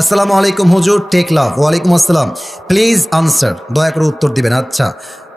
আসসালামু আলাইকুম হুজুর টেক লাভ ওয়ালাইকুম আসসালাম। প্লিজ আনসার দয়া করে উত্তর দিবেন। আচ্ছা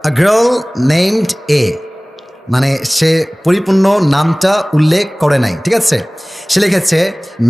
আ গার্ল নেমড এ মানে সে পরিপূর্ণ নামটা উল্লেখ করে নাই, ঠিক আছে? সে লিখেছে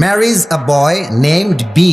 marriage a boy named B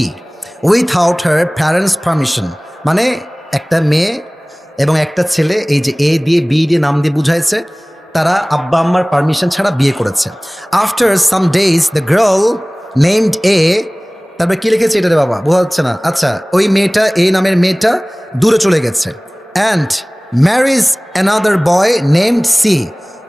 without her parents permission মানে একটা মেয়ে এবং একটা ছেলে, এই যে এ দিয়ে বি দিয়ে নাম দিয়ে বুঝাইছে, তারা আব্বা আম্মার পারমিশন ছাড়া বিয়ে করেছে। After some days the girl named A তারপরে কি লিখেছে এটা রে বাবা? বোঝা যাচ্ছে না। আচ্ছা ওই মেয়েটা, এই নামের মেয়েটা দূরে চলে গেছে। And marriage another boy name C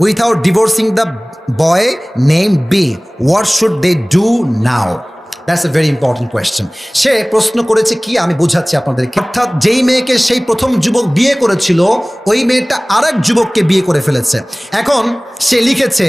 without divorcing the boy name B what should they do now that's a very important question সে প্রশ্ন করেছে কি? আমি বোঝাচ্ছি আপনাদেরকে। অর্থাৎ যেই মেয়েকে সেই প্রথম যুবক বিয়ে করেছিল, ওই মেয়েটা আরেক যুবককে বিয়ে করে ফেলেছে। এখন সে লিখেছে,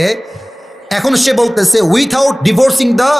এখন সে বলতেছে without divorcing the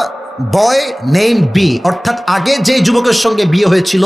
boy name B অর্থাৎ আগে যে যুবকের সঙ্গে বিয়ে হয়েছিল,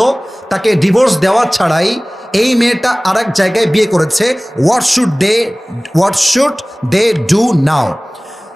তাকে ডিভোর্স দেওয়া ছাড়াই এই মেয়েটা আরেক জায়গায় বিয়ে করেছে। What should they what should they do now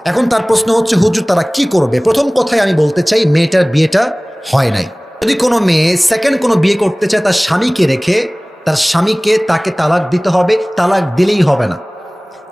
এখন তার প্রশ্ন হচ্ছে, হুজুর, তারা কি করবে? প্রথম কথাই আমি বলতে চাই, মেয়েটার বিয়েটা হয় নাই। যদি কোনো মেয়ে সেকেন্ড কোনো বিয়ে করতে চায়, তার স্বামীকে রেখে, তার স্বামীকে তাকে তালাক দিতে হবে, তালাক দিলেই হবে না।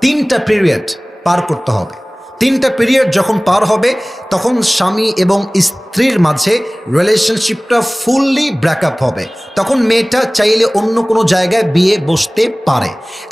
তিনটা পিরিয়ড পার করতে হবে। তিনটা পিরিয়ড যখন পার হবে, তখন স্বামী এবং স্ত্রীর মাঝে রিলেশনশিপটা ফুললি ব্রেকআপ হবে। তখন মেয়েটা চাইলে অন্য কোনো জায়গায় বিয়ে বসতে পারে।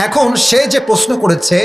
এখন সে যে প্রশ্ন করেছে,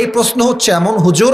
এই প্রশ্ন হচ্ছে এমন, হুজুর,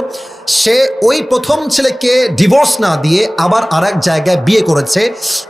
সে ওই প্রথম ছেলেকে ডিভোর্স না দিয়ে আবার আর এক জায়গায় বিয়ে করেছে।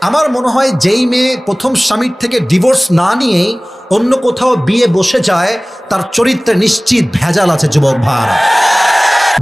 আমার মনে হয় যেই মেয়ে প্রথম স্বামীর থেকে ডিভোর্স না নিয়েই অন্য কোথাও বিয়ে বসে যায়, তার চরিত্রে নিশ্চিত ভেজাল আছে, যুবক ভাড়া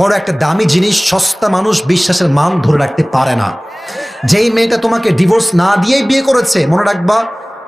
বড় একটা দামি জিনিস, সস্তা মানুষ বিশ্বাসের মান ধরে রাখতে পারে না। যেই মেয়েটা তোমাকে ডিভোর্স না দিয়েই বিয়ে করেছে, মনে রাখবা,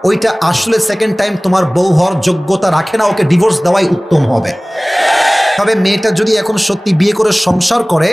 ওইটা আসলে সেকেন্ড টাইম তোমার বউ হওয়ার যোগ্যতা রাখে না, ওকে ডিভোর্স দেওয়াই উত্তম হবে। তবে মেয়েটা যদি এখন সত্যি বিয়ে করে সংসার করে,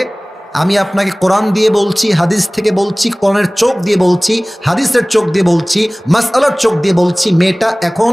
আমি আপনাকে কোরআন দিয়ে বলছি, হাদিস থেকে বলছি, কোরআনের চোখ দিয়ে বলছি, হাদিসের চোখ দিয়ে বলছি মাসালার চোখ দিয়ে বলছি, মেয়েটা এখন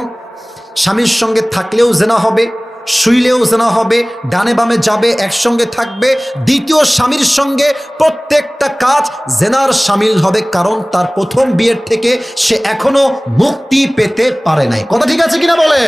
স্বামীর সঙ্গে থাকলেও জেনা হবে শুইলেও জেনা হবে, ডানে বামে যাবে, একসঙ্গে থাকবে। দ্বিতীয় স্বামীর সঙ্গে প্রত্যেকটা কাজ জেনার সামিল হবে, কারণ তার প্রথম বিয়ের থেকে সে এখনও মুক্তি পেতে পারে নাই। কথা ঠিক আছে কিনা বলে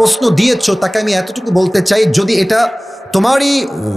প্রশ্ন দিয়েছ, তাকে আমি এতটুকু বলতে চাই, যদি এটা তোমারই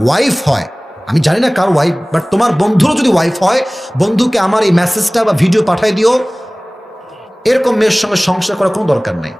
ওয়াইফ হয়, আমি জানি না কার ওয়াইফ বাট তোমার বন্ধুরও যদি ওয়াইফ হয়, বন্ধুকে আমার এই মেসেজটা বা ভিডিও পাঠাই দিও, এরকম মেয়ের সঙ্গে সংসার করার কোনো দরকার নেই।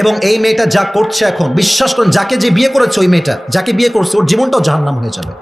এবং এই মেয়েটা যা করছে এখন, বিশ্বাস করেন, যাকে যে বিয়ে করেছে ওই মেয়েটা, যাকে বিয়ে করছে, ওর জীবনটাও জাহান্নাম হয়ে যাবে।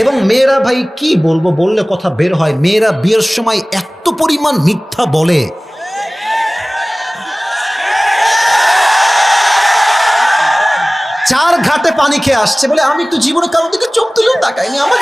এবং মেয়েরা ভাই, কি বলব, বললে কথা বের হয়, মেয়েরা বিয়ের সময় এত পরিমাণ মিথ্যা বলে। চার ঘাটে পানি খেয়ে আসছে বলে, আমি তো জীবনে কারোর দিকে চোখ তুলেও তাকাইনি, আমার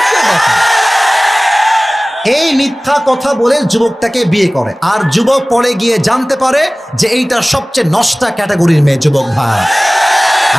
এই মিথ্যা কথা বলে যুবকটাকে বিয়ে করে। আর যুবক পরে গিয়ে জানতে পারে যে এইটা সবচেয়ে নষ্টা ক্যাটাগরির মেয়ে যুবক ভাই।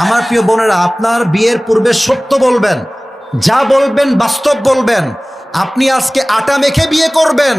আমার প্রিয় বোনেরা, আপনার বিয়ের পূর্বে সত্য বলবেন, যা বলবেন বাস্তব বলবেন। আপনি আজকে আটা মেখে বিয়ে করবেন।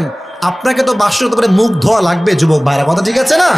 আপনাকে তো বাস্তবতা করে মুখ ধোয়া লাগবে যুবক ভাইরা, কথা ঠিক আছে না?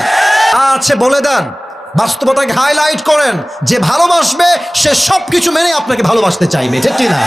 আছে বলে দেন, বাস্তবতাকে হাইলাইট করেন, যে ভালোবাসবে, সে সব কিছু মেনে আপনাকে ভালোবাসতে চাইবে, ঠিক না?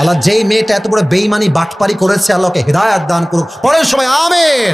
আল্লাহ যেই মেয়েটা এত বড় বেইমানি বাটপারি করেছে, আল্লাহকে হৃদায়ত দান করুক। পরের সময় আমের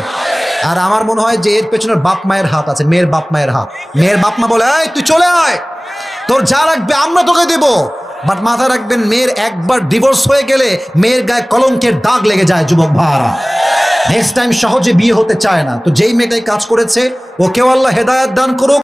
আর আমার মনে হয় যে এর পেছনের বাপ মায়ের হাত আছে, মেয়ের বাপ মায়ের হাত। মেয়ের বাপ মা বলে, এই, তুই চলে আয়। তোর যা রাখবে আমরা তোকে দেব। বাট মাথা রাখবেন, মেয়ের একবার ডিভোর্স হয়ে গেলে মেয়ের গায়ে কলঙ্কের দাগ লেগে যায়, যুবক ভাড়া নেক্সট টাইম সহজে বিয়ে হতে চায় না। তো যেই মেয়েটাই কাজ করেছে ও ওকেও আল্লাহ হেদায়ত দান করুক।